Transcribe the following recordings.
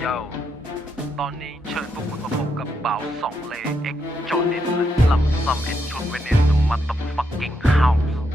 โยตอนนี้เชิญพวกคุณมาพบกับเบาสองเลเอ็กโจนินและลำซัมเอ็นชนเวเนสมัตต์ฟักกิ้งเฮาส์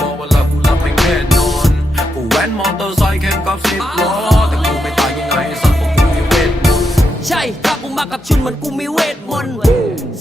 บอกว่ารักกูรักไม่งแน่นอนกูแว้นมอเตอร์ไซค์แข่งกับสิบล้อแต่กูไม่ตายยังไงสัตว์พวกกูมีเวทมนต์ใช่ถ้ากูมากับชุนเหมือนกูมีเวทมนต์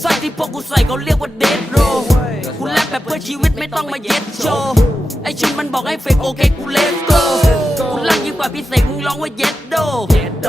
สร้อยที่พวกกูใส่เขาเรียกว่าเดดโรกูแลบแบบเพื่อชีวิตไม่ต้องมาเย็ดโชว์ไอชุนมันบอกให้เฟกโอเคกูเลสโกกูรักยิ่งกว่าพิเศษมึงร้องว่าเย็ดโด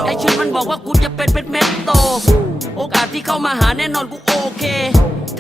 ไอชุนมันบอกว่ากูจะเป็นเป็นเม็ดโต โอกาสที่เข้ามาหาแน่นอนกูโอ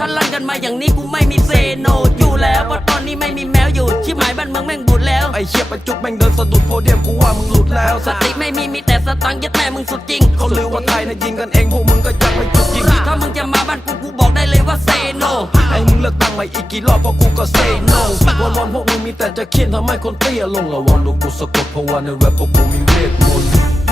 ถ้าลั่นกันมาอย่างนี้กูไม่มีเซโนอยู่แล้วเพราะตอนนี้ไม่มีแมวอยู่ชิบหายบ้านเมืองแม่งบุดแล้วไอ้เชี่ยประจุกแม่งเดินสะดุดโพเดียมกูว่ามึงหลุดแล้วสติไม่มีมีแต่สตังค์ยัดแม่มึงสุดจริงเขาลือว่าไทยนะยิงกันเองพวกมึงก็ยังไม่จุดยิงถ้ามึงจะมาบ้านกูกูบอกได้เลยว่าเซโนไอ้มึงเลือกตั้งมาอีกกี่รอบเพราะกูก็ say no วันวันๆพวกมึงมีแต่จะเคียนทำให้คนเตี้ยลงระวังโดนกูสะกดเพราะว่าในแรปพวกกูมีเวทมนต์เ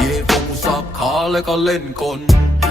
ย่พวกกูสับขาแล้วก็เล่นกล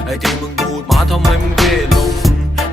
ไอ้ที่มึงดูดมาทำไมมึงเท่ลง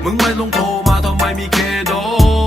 มึงไม่ลงโทรมาทำไมมีเคโด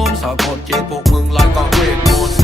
มสะกดเจพวกมึงไล่ก็เวทมนต์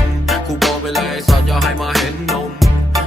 กูบอกไปเลยไอ้สัตว์อย่าให้มาเห็นนม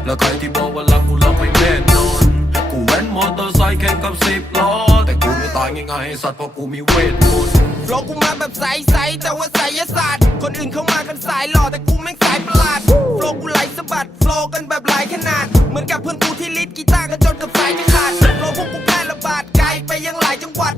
แล้วใครที่บอกว่ารักกูรักไม่แน่นอน กูแว้นมอเตอร์ไซค์แข่งกับสิบล้อ แต่กูไม่ตายง่ายๆสัตว์เพราะกูมีเวทมนต์โลกกูมาแบบใสๆแต่ว่าไสยศาสตร์ คนอื่นเข้ามากันสายหล่อแต่กูแม่งสายประหลาดโฟล์กูไหลสะบัดโฟล์กันแบบหลายขนาด เหมือนกับเพื่อนกูที่ลิดกีตาร์กันจนกับสายจะขาดโฟลว์พวกกูแพร่ระบาดไกลไปยังหลายจังหวัด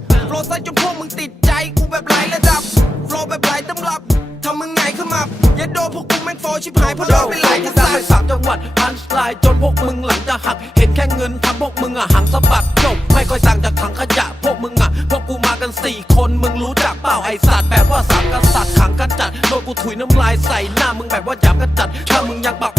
ซะจนพวกมึงติดใจกูแบบหลายระดับโฟลว์แบบหลายตำรับทำมึงไงขึ้นมาอย่าโดนพวกกูแม่งโฟลว์ชิบหายเพราะโดนไปหลายกดัษังตไปริย์สามจังหวัดพันลายจนพวกมึงหลังจะหัก เห็นแค่เงินทำพวกมึงอะหังสะบัดจบไม่ค่อยต่างจากถังขยะ พวกมึงอะพวกกูมากันสี่คนมึงรู้จักเปล่าไอสัตว์แบบว่าสามกษัตริย์ขังกันจัดโดนกูถุยน้ำลายใส่หน้ามึงแบบว่าหยาบกันจัดถ้ามึงยังปากห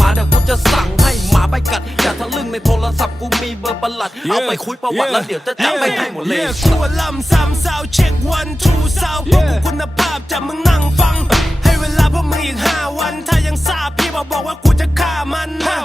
มาเดี๋ยวกู จะสั่งให้หมาไปกัด อย่าทะลึ่งในโทรศัพท์กูมีเบอร์ประหลัด เอาไปคุยประวัติแล้วเดี๋ยวจะจำไม่ให้หมดเลย Yeah, ชัวร์ลำซ้ำสาวเช็ควันทูสาวพวกกูคุณภาพจะมึงนั่งฟัง ให้เวลาพวกมึงอีกห้าวัน ถ้ายังทราบพี่บอกบอกว่ากูจะฆ่ามันฮะ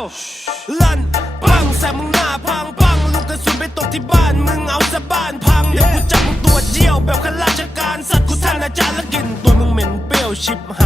ลั่นปังใส่มึงหน้าพังปังลูกกระสุนไปตกที่บ้านมึงเอาซะบ้านพังเดี๋ยวกูจับมึงตรวจเยี่ยวแบบข้าราชการสัตว์กูท่านอาจารย์แล้วกินตัวมึงเหม็นเปรี้ยวชิบหายเดี๋ยวกูลั่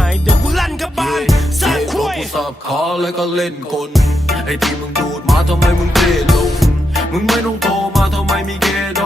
นกระบาลสร้างคุวกยกูสับขาแล้วก็เล่นกลไอ้ที่มึงดูดมาทำไมมึงเท่ลงมึงไม่ต้องโทรมาทำไมมีเคโด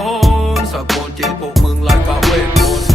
นสะกดเจตพวกมึงไล่กับเวทมนต์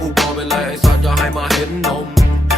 กูบอกไปเลยไอ้สัตว์อย่าให้มาเห็นนม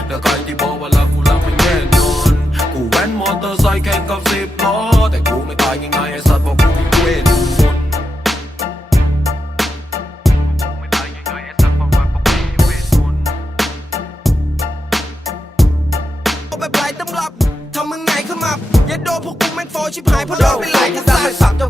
แล้วใครที่บอกว่ารักกูรักไม่แน่นอน กูแว้นมอเตอร์ไซค์แข่งกับสิบล้อแต่กูไม่ตายง่ายๆไอ้สัตว์เพราะกูมีเวท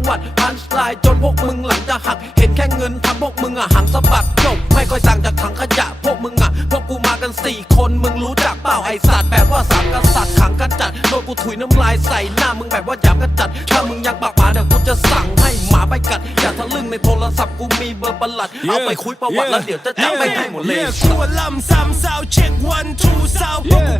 วัดพันลายจนพวกมึงหลังจะหัก เห็นแค่เงินทำพวกมึงอะหังสะบัดจบไม่ค่อยต่างจากถังขยะ พวกมึงอะ พวกกูมากันสี่คนมึงรู้จักเปล่าไอสัตว์แบบว่าสามกษัตริย์ขังกันจัดโดนกูถุยน้ำลายใส่หน้ามึงแบบว่าหยาบกันจัด ถ้ามึงยังปากหมาเดี๋ยวกูจะสั่งให้หมาไปกัด อย่าทะลึ่งในโทรศัพท์กูมีเบอร์ประหลัด เอาไปคุยประวัติแล้วเดี๋ยวจะจำไม่ให้หมดเลย Yeah, ชัวร์ลำซ้ำสาวเช็ควันทูสาวพวกกู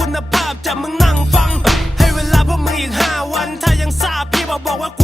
คุณภาพจะมึงนั่งฟัง ให้เวลาพวกมึงอีกห้าวัน ถ้ายังทราบพี่บอกบอกว่ากู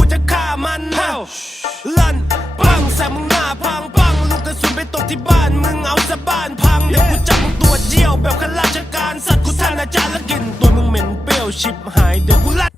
จะฆ่ามันฮะ ลั่นปังใส่มึงหน้าพังปังลูกกระสุนไปตกที่บ้านมึงเอาซะบ้านพังเดี๋ยวกูจับมึงตรวจเยี่ยวแบบข้าราชการสัตว์กูท่านอาจารย์แล้วกินตัวมึงเหม็นเปรี้ยวชิบหายเดี๋ยวกูลั่น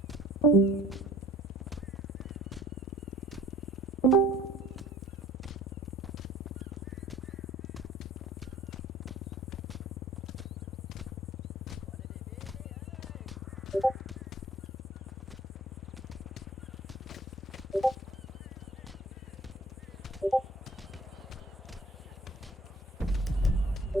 กู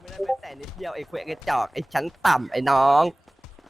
ไม่ได้ไปแต่นิดเดียวไอ้เควยกระจอกไอ้ชั้นต่ำไอ้น้อง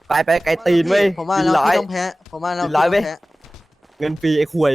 ไปไปไกลตีนเว้ยผมว่ากินแล้วร้อย พี่ต้องแพ้ ผมว่าแล้วกินร้อยพี่เว้ยต้องแพ้เงินฟรีไอ้ควย